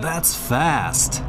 that's fast.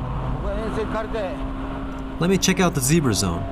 Let me check out the zebra zone.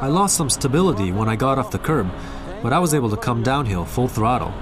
I lost some stability when I got off the curb, but I was able to come downhill full throttle.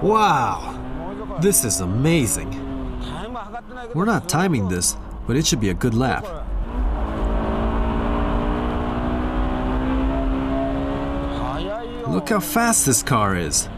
Wow! This is amazing. We're not timing this, but it should be a good lap. Look how fast this car is.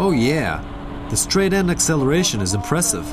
Oh yeah, the straight end acceleration is impressive.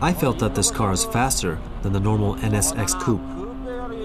I felt that this car is faster than the normal NSX Coupe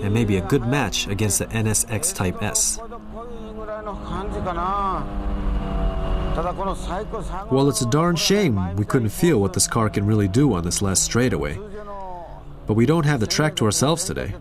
and maybe a good match against the NSX Type S. Well, it's a darn shame we couldn't feel what this car can really do on this last straightaway. But we don't have the track to ourselves today.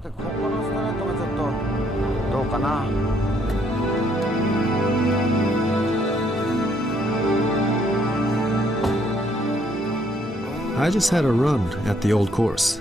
I just had a run at the old course.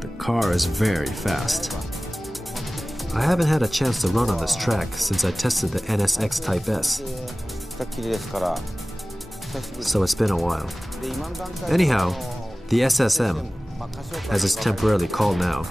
The car is very fast. I haven't had a chance to run on this track since I tested the NSX Type S, so it's been a while. Anyhow, the SSM, as it's temporarily called now,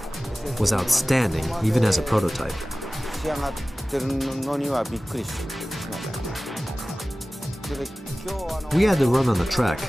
was outstanding even as a prototype. We had to run on the track,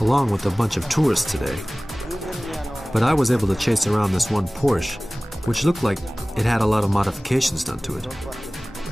along with a bunch of tourists today. But I was able to chase around this one Porsche, which looked like it had a lot of modifications done to it,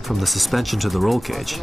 from the suspension to the roll cage.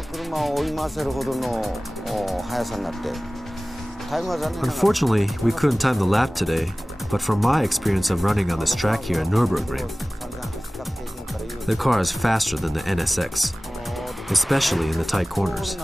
Unfortunately, we couldn't time the lap today, but from my experience of running on this track here in Nürburgring, the car is faster than the NSX, especially in the tight corners.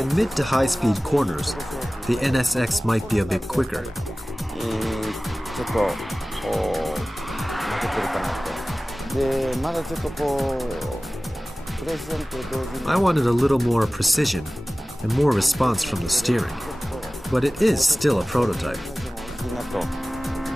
In mid to high speed corners, the NSX might be a bit quicker. えーちょっとこう負けてるかなと。でまだちょっとこうプレゼント同時に I wanted a little more precision and more response from the steering, but it is still a prototype. 欲しいなと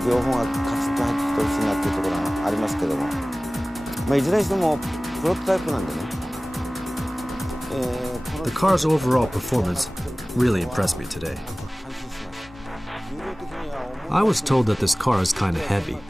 両方がカチッと入ってきてほしいなっていうところがありますけども、まあ、いずれにしてもプロトタイプなんでね、えーこの The car's overall performance really impressed me today. 感心します重量的には重い I was told that this car is kind of heavy, 感じない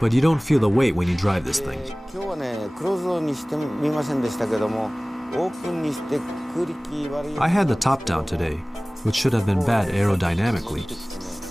but you don't feel the weight when you drive this thing. 今日はねクローズドにしてみませんでしたけどもオープンにして空力悪い I had the top down today, which should have been bad aerodynamically,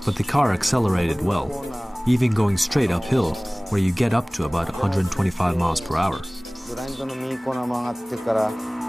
but the car accelerated well, even going straight uphill, where you get up to about 125 miles per hour. ブラインドの右コーナー曲がってからあー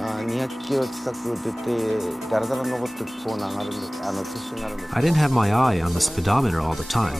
200キロ近く出てだらだら登ってこう曲がるんですあの屈伸があるんです。I didn't have my eye on the speedometer all the time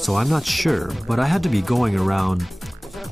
so I'm not sure but I had to be going around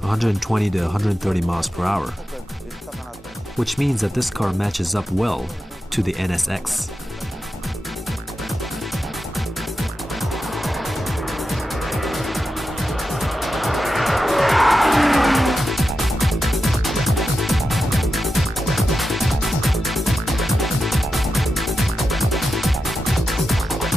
120 to 130 miles per hour which means that this car matches up well to the NSX